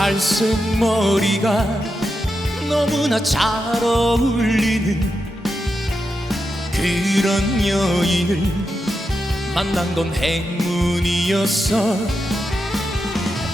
갈색 머리가 너무나 잘 어울리는 그런 여인을 만난 건 행운이었어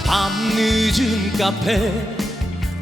밤늦은 카페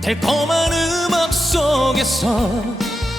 달콤한 음악 속에서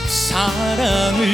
사랑을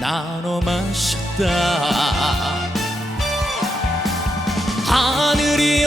나눠 마셨다. 하늘이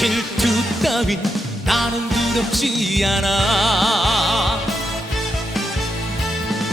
질투 따윈 나는 두렵지 않아.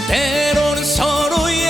때로는 서로의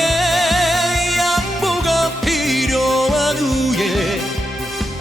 양보가 필요한 후에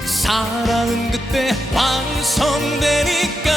사랑은 그때 완성되니까.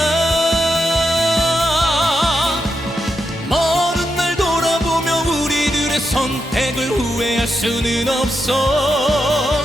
먼 날 돌아보며 우리들의 선택을 후회할 수는 없어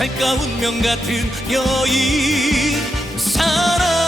행복할까 운명 같은 여인 사랑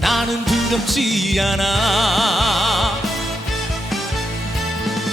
나는 두렵지 않아.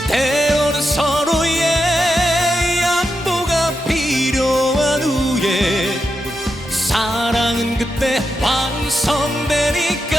때로는 서로의 양보가 필요한 후에 사랑은 그때 완성되니까.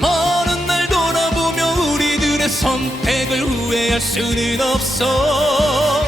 먼 날 돌아보며 우리들의 선택을 후회할 수는 없어.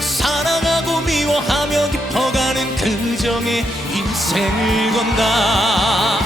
사랑하고 미워하며 깊어가는 그정의 인생을 건다.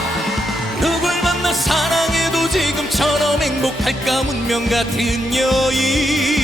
누굴 만나 사랑해도 지금처럼 행복할까? 운명 같은 여인